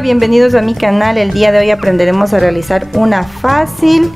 bienvenidos a mi canal. El día de hoy aprenderemos a realizar una fácil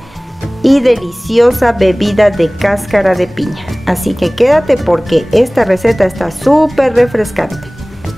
y deliciosa bebida de cáscara de piña. Así que quédate porque esta receta está súper refrescante.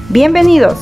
Bienvenidos.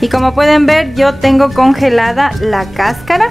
Y como pueden ver yo tengo congelada la cáscara.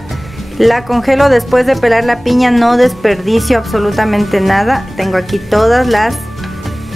La congelo después de pelar la piña, no desperdicio absolutamente nada. Tengo aquí todas las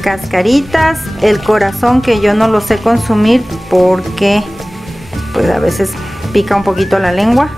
cascaritas, el corazón que yo no lo sé consumir porque pues a veces pica un poquito la lengua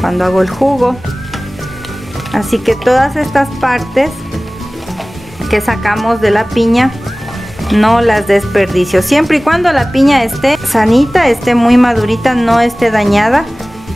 cuando hago el jugo. Así que todas estas partes que sacamos de la piña no las desperdicio. Siempre y cuando la piña esté sanita, esté muy madurita, no esté dañada,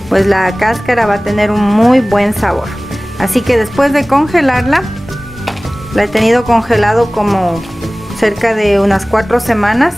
pues la cáscara va a tener un muy buen sabor. Así que después de congelarla, la he tenido congelado como cerca de unas cuatro semanas.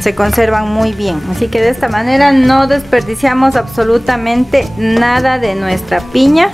Se conservan muy bien. Así que de esta manera no desperdiciamos absolutamente nada de nuestra piña.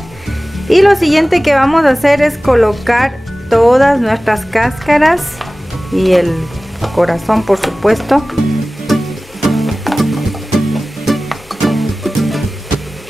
Y lo siguiente que vamos a hacer es colocar todas nuestras cáscaras y el corazón por supuesto.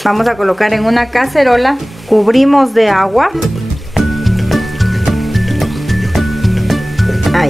Vamos a colocar en una cacerola, cubrimos de agua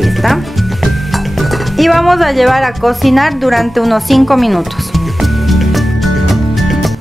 Está. Y vamos a llevar a cocinar durante unos 5 minutos.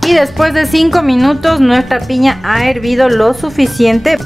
Y después de 5 minutos nuestra piña ha hervido lo suficiente.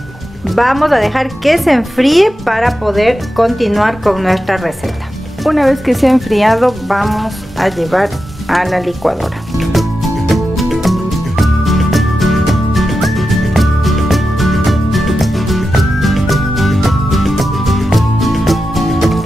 Vamos a dejar que se enfríe para poder continuar con nuestra receta. Una vez que se ha enfriado vamos a llevar a la licuadora.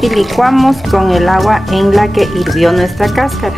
Y licuamos con el agua en la que hirvió nuestra cáscara.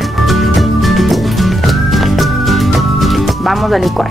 Vamos a licuar.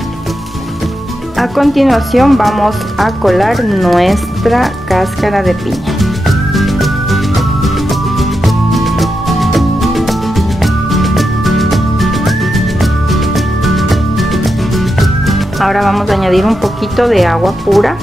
A continuación vamos a colar nuestra cáscara de piña. Ahora vamos a añadir un poquito de agua pura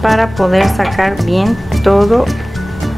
para poder sacar bien todo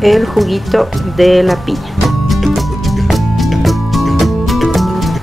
el juguito de la piña.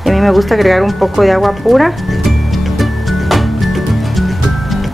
A mí me gusta agregar un poco de agua pura.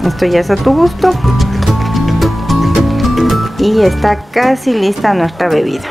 Esto ya es a tu gusto. Y está casi lista nuestra bebida.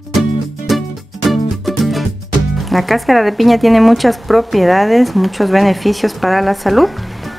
La cáscara de piña tiene muchas propiedades muchos beneficios para la salud.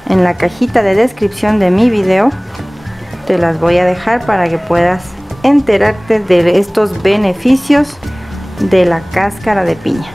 En la cajita de descripción de mi video te las voy a dejar para que puedas enterarte de estos beneficios de la cáscara de piña.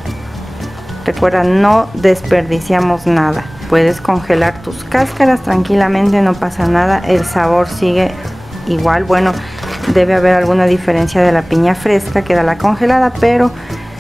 Recuerda, no desperdiciamos nada. Puedes congelar tus cáscaras tranquilamente, no pasa nada. El sabor sigue igual. Bueno, debe haber alguna diferencia de la piña fresca que da la congelada, pero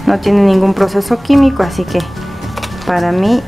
no tiene ningún proceso químico, así que para mí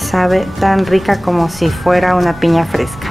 sabe tan rica como si fuera una piña fresca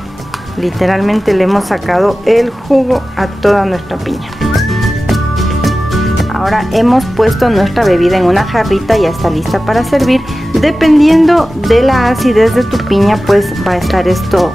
literalmente le hemos sacado el jugo a toda nuestra piña. Ahora hemos puesto nuestra bebida en una jarrita y ya está lista para servir. Dependiendo de la acidez de tu piña pues va a estar esto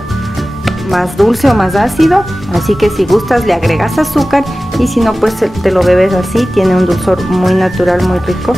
más dulce o más ácido. Así que si gustas le agregas azúcar. Y si no pues te lo bebes así. Tiene un dulzor muy natural muy rico.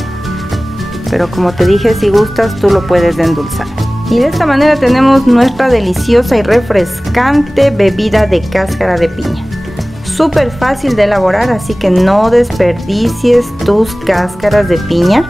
Pero como te dije si gustas tú lo puedes endulzar y de esta manera tenemos nuestra deliciosa y refrescante bebida de cáscara de piña. Súper fácil de elaborar, así que no desperdicies tus cáscaras de piña.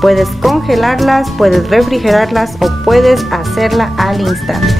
Puedes congelarlas, puedes refrigerarlas o puedes hacerla al instante.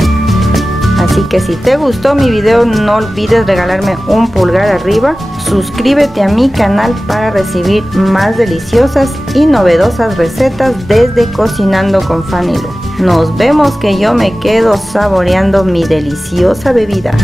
Así que si te gustó mi video no olvides regalarme un pulgar arriba, suscríbete a mi canal para recibir más deliciosas y novedosas recetas desde Cocinando con Fanny Lu. Nos vemos que yo me quedo saboreando mi deliciosa bebida.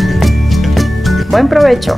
Buen provecho.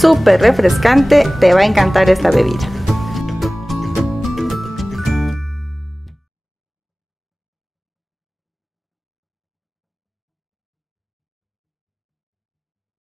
Súper refrescante, te va a encantar esta bebida.